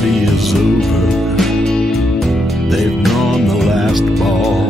party is over. They've drawn the last ball.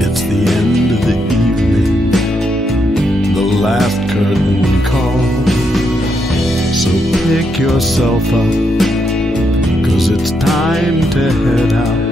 It's the end of the evening, the last curtain call. So pick yourself up, cause it's time to head out.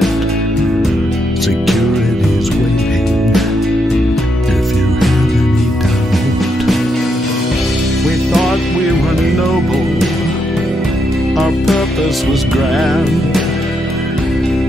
Purpose was grand.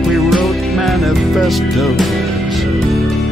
We wrote manifestos,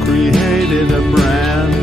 created a brand,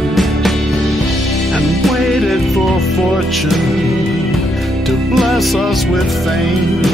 and waited for fortune to bless us with fame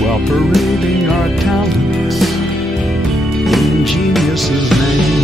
while parading our talents in genius's name.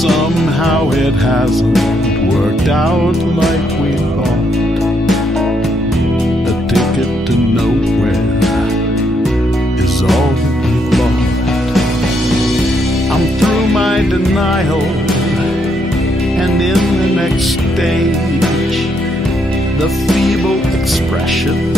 Somehow it hasn't worked out like we thought. A ticket to nowhere is all that we've bought. I'm through my denial, and in the next stage, the feeble expression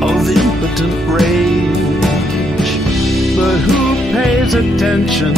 of impotent rage. But who pays attention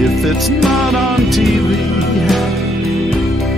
if it's not on TV?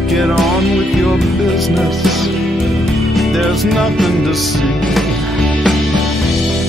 Get on with your business, there's nothing to see.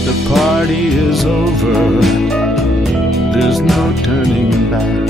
The party is over there's no turning back.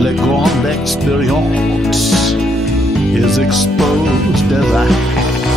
Le Grand Experience is exposed as a hack.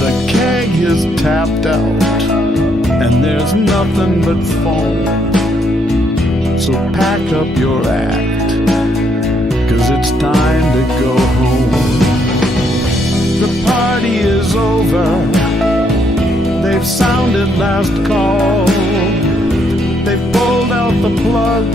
The keg is tapped out, and there's nothing but foam. So pack up your act, cause it's time to go home. The party is over, they've sounded last call. They've pulled out the plug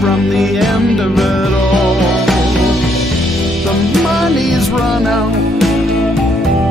from the end of it all. The money's run out,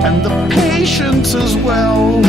and the patience as well.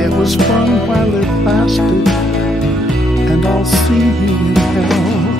It was fun while it lasted, and I'll see you in hell.